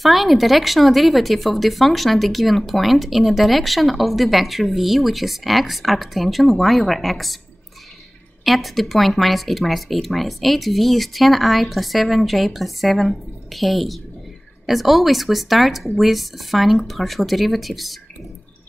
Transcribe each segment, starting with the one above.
Find the directional derivative of the function at the given point in the direction of the vector v, which is x arctangent y over x. At the point minus 8 minus 8 minus 8, v is 10i plus 7j plus 7k. As always, we start with finding partial derivatives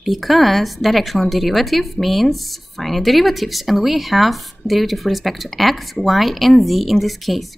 because directional derivative means finite derivatives and we have derivative with respect to x, y, and z in this case.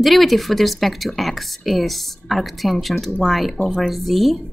Derivative with respect to x is arctangent y over z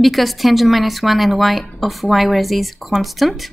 because tangent minus 1 and y of y over z is constant.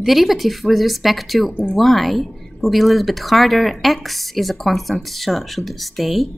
Derivative with respect to y will be a little bit harder. x is a constant, should stay.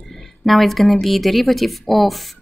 Now it's going to be derivative of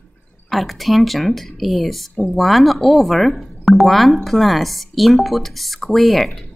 arctangent is 1 over 1 plus input squared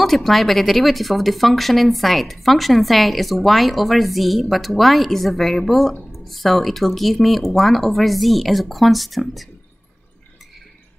multiplied by the derivative of the function inside. Function inside is y over z, but y is a variable, so it will give me 1 over z as a constant.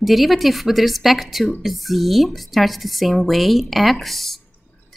Derivative with respect to z starts the same way, x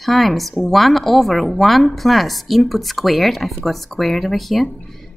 times 1 over 1 plus input squared, I forgot squared over here,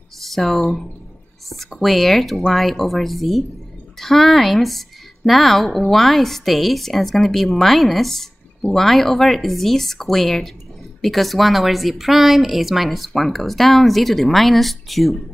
so squared y over z times, now y stays and it's going to be minus y over z squared because 1 over z prime is minus 1 goes down, z to the minus 2.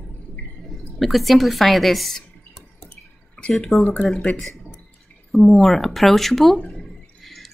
We could simplify this so it will look a little bit more approachable.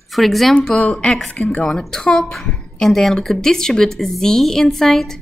For example, x can go on the top and then we could distribute z inside.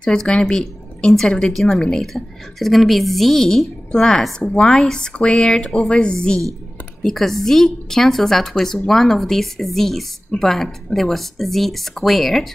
So it's going to be inside of the denominator. So it's going to be z plus y squared over z because z cancels out with one of these z's, but there was z squared,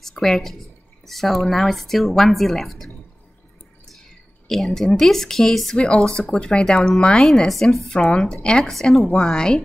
squared, so now it's still one z left. And in this case, we also could write down minus in front, x and y.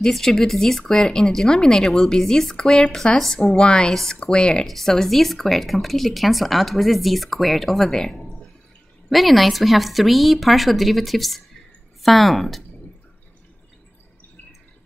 Distribute z squared in the denominator will be z squared plus y squared. So z squared completely cancel out with a z squared over there. Very nice, we have three partial derivatives found.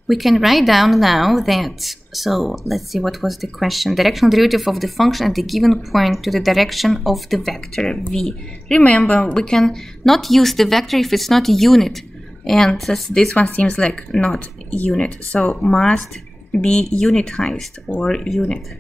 We can write down now that, so let's see what was the question. Directional derivative of the function at the given point to the direction of the vector v. Remember, we can not use the vector if it's not unit. And this one seems like not unit. So must be unitized or unit.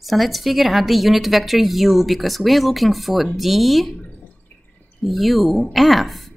So let's figure out the unit vector u because we're looking for d u f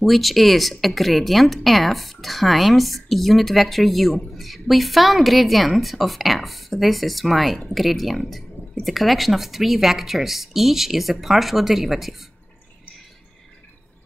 which is a gradient f times unit vector u. We found gradient of f. This is my gradient. It's a collection of three vectors. Each is a partial derivative.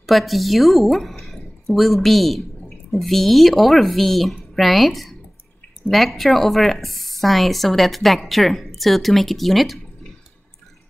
But u will be v over v, right? Vector over size of that vector. So to make it unit,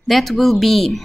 that will be,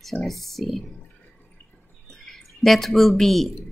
so let's see, that will be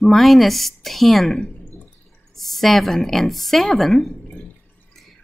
minus 10, 7, and 7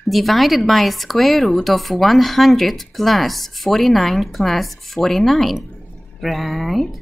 divided by a square root of 100 plus 49 plus 49, right?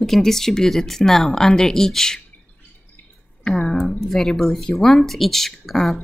We can distribute it now under each uh, variable if you want, each uh,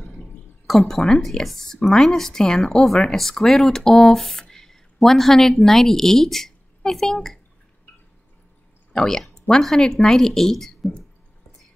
component, yes, minus 10 over a square root of 198 I think. Oh yeah, 198.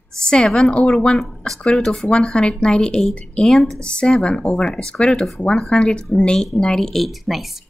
7 over 1 square root of 198 and 7 over a square root of 198. Nice.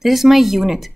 This is my unit.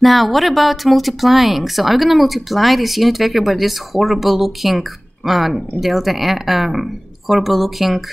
Now, what about multiplying? So I'm going to multiply this unit vector by this horrible looking uh, delta, uh, um, horrible looking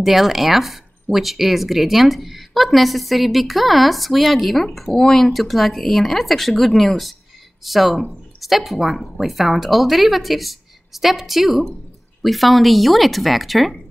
del f which is gradient, not necessary because we are given point to plug in and it's actually good news. So step one, we found all derivatives. Step two, we found a unit vector.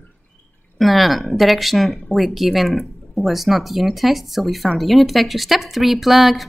Uh, direction we're given was not unitized, so we found the unit vector. Step three, plug,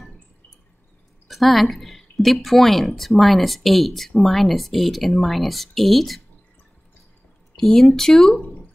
plug the point minus 8, minus 8 and minus 8 into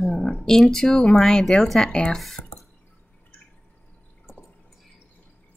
uh, into my delta f.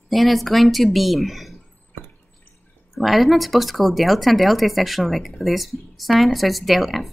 Then it's going to be well, I'm not supposed to call delta. Delta is actually like this sign, so it's del f.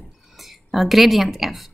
Uh, gradient f.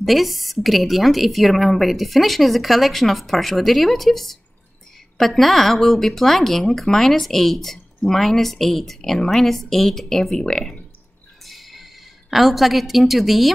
This gradient, if you remember the definition, is a collection of partial derivatives. But now we'll be plugging minus 8, minus 8, and minus 8 everywhere. I will plug it into the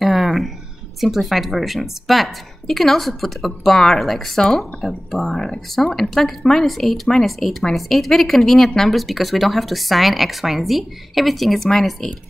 um, simplified versions. But you can also put a bar like so, a bar like so, and plug it minus 8, minus 8, minus 8. Very convenient numbers because we don't have to sign x, y, and z. Everything is minus 8.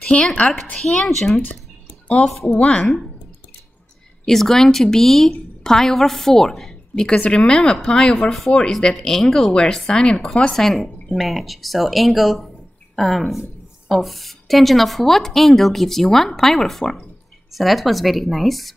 Tan arctangent of 1 is going to be pi over 4. Because remember, pi over 4 is that angle where sine and cosine match. So angle um, of tangent of what angle gives you 1? Pi over 4. So that was very nice.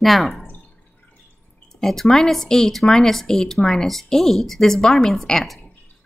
Now, at minus 8, minus 8, minus 8, this bar means at.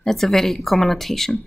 That's a very common notation.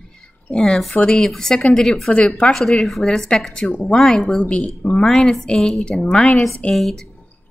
Uh, for the second for the partial derivative with respect to y will be minus 8 and minus 8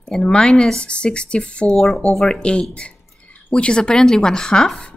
and minus 64 over 8, which is apparently 1 half.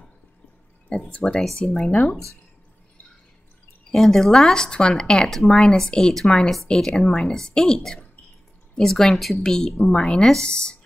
That's what I see in my notes. And the last one at minus 8, minus 8, and minus 8 is going to be minus,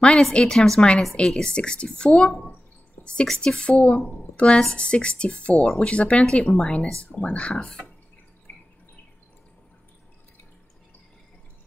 minus 8 times minus 8 is 64. 64 plus 64, which is apparently minus 1 half.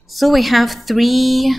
So we have three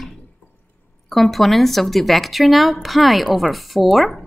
components of the vector now, pi over 4,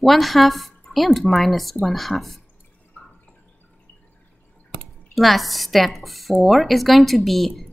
1 half, and minus 1 half. Last step 4 is going to be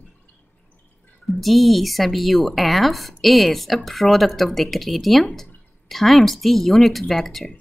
d sub uf is a product of the gradient times the unit vector.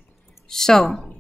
So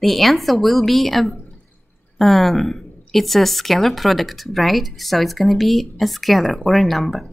the answer will be a um, it's a scalar product, right? So it's going to be a scalar or a number.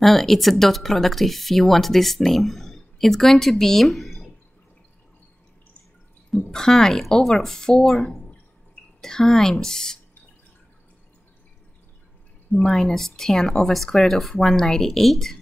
Uh, it's a dot product if you want this name. It's going to be pi over 4 times minus 10 over square root of 198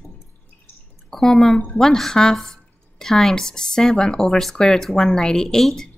comma 1 half times 7 over square root of 198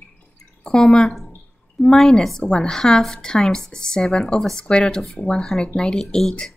comma minus 1 half times 7 over square root of 198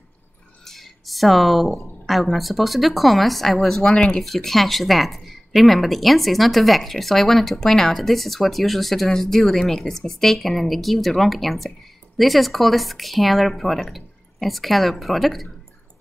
so I'm not supposed to do commas. I was wondering if you catch that. Remember, the answer is not a vector, so I wanted to point out this is what usually students do. They make this mistake and then they give the wrong answer. This is called a scalar product. A scalar product.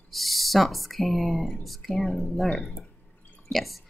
So, sca scalar. Yes.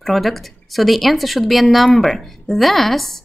Product. So the answer should be a number. Thus,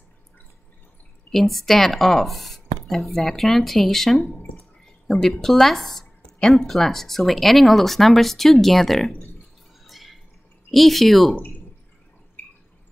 instead of a vector notation, it will be plus and plus. So we're adding all those numbers together. If you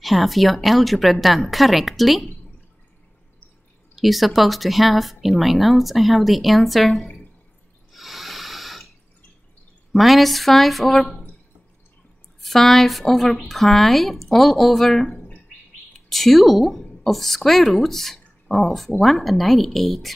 have your algebra done correctly, you're supposed to have, in my notes, I have the answer minus 5 over 5 over pi all over 2 of square roots of 198.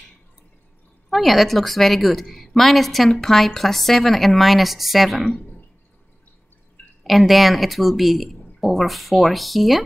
Oh yeah, that looks very good. Minus 10 pi plus 7 and minus 7. And then it will be over 4 here.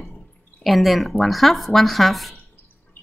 And then 1 half, 1 half.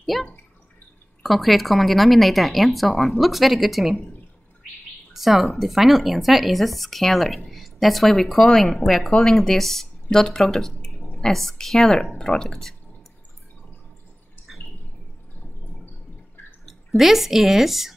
Yeah. Concrete common denominator and so on. Looks very good to me. So the final answer is a scalar. That's why we're calling, we're calling this dot product a scalar product. This is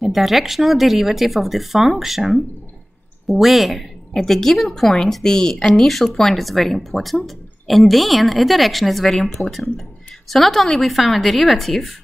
a directional derivative of the function where at the given point the initial point is very important and then a direction is very important. So not only we found a derivative,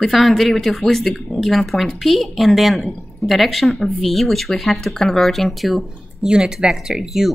we found a derivative with the given point p and then direction v which we had to convert into unit vector u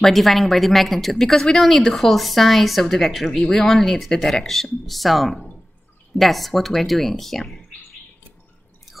by dividing by the magnitude because we don't need the whole size of the vector v, we only need the direction. So that's what we're doing here.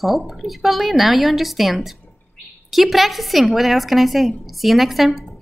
Hope, probably now you understand. Keep practicing. What else can I say? See you next time.